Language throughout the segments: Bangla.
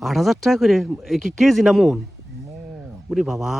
আট হাজার টাকা করে কি কেজি না মন? উরে বাবা।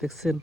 দেখছেন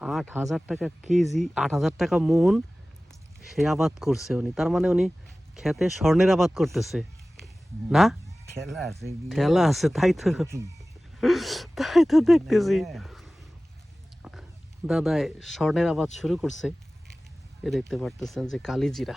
আট হাজার টাকা কেজি আট হাজার টাকা মন সে আবাদ করছে উনি। তার মানে উনি খেতে স্বর্ণের আবাদ করতেছে। না? ঠেলা আছে ঠেলা আছে তাই তো। তাই তো দেখতেছি। দাদা স্বর্ণের আবাদ শুরু করছে। এ দেখতে পারতেছেন যে কালিজিরা।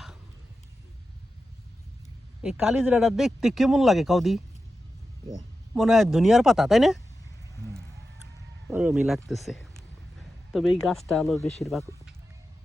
এই কালিজিরাটা দেখতে কেমন লাগে কাউদি? মনে হয় দুনিয়ার পাতা তাই না। ওরমই লাগতেছে। তবে এই গাছটা আলো বেশিরভাগ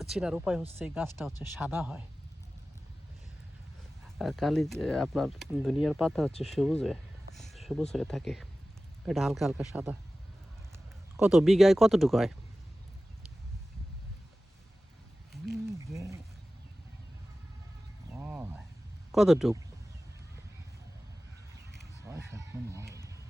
চেনার উপায় হচ্ছে এই গাছটা হচ্ছে সাদা হয়। আর কালি আপনার দুনিয়ার পাতা হচ্ছে সবুজ হয়ে সবুজ হয়ে থাকে। এটা হালকা হালকা সাদা। কত বিঘায় কতটুকু হয়? কতটুক?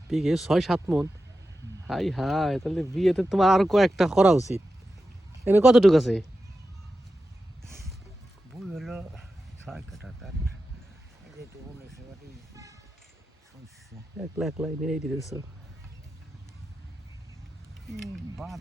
বিঘে ছয় সাত মন। হাই হাই তাহলে বিয়েতে তোমার আরও কয়েকটা করা উচিত। এনে কতটুকু আছে? হলো ছয় কাটা তার একলা একলা এনে দিতেছ বাদ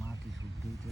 মাটি শুদ্ধ হইতে।